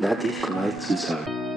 that is my desire.